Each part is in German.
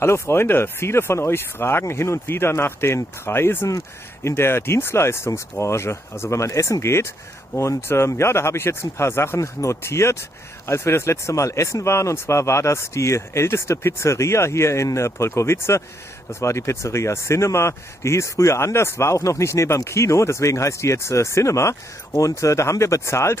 Hallo Freunde, viele von euch fragen hin und wieder nach den Preisen in der Dienstleistungsbranche, also wenn man essen geht. Und ähm, ja, da habe ich jetzt ein paar Sachen notiert, als wir das letzte Mal essen waren. Und zwar war das die älteste Pizzeria hier in äh, Polkowice. Das war die Pizzeria Cinema. Die hieß früher anders, war auch noch nicht neben dem Kino, deswegen heißt die jetzt äh, Cinema. Und äh, da haben wir bezahlt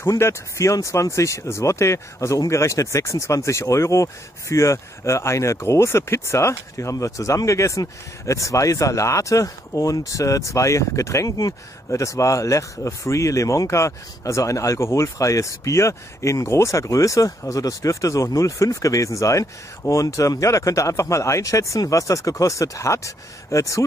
124 Zloty, also umgerechnet 26 Euro für äh, eine große Pizza. Die haben wir zusammen gegessen. Äh, zwei Salate und äh, zwei Getränken. Äh, das war Lech Free Limonka, also ein alkoholfreies Bier in großer Größe. Also das dürfte so 0,5 gewesen sein. Und ähm, ja, da könnt ihr einfach mal einschätzen, was das gekostet hat, zu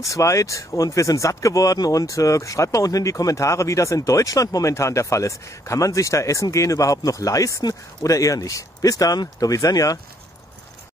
zweit und wir sind satt geworden und schreibt mal unten in die Kommentare, wie das in Deutschland momentan der Fall ist. Kann man sich da Essen gehen überhaupt noch leisten oder eher nicht? Bis dann, do widzenia.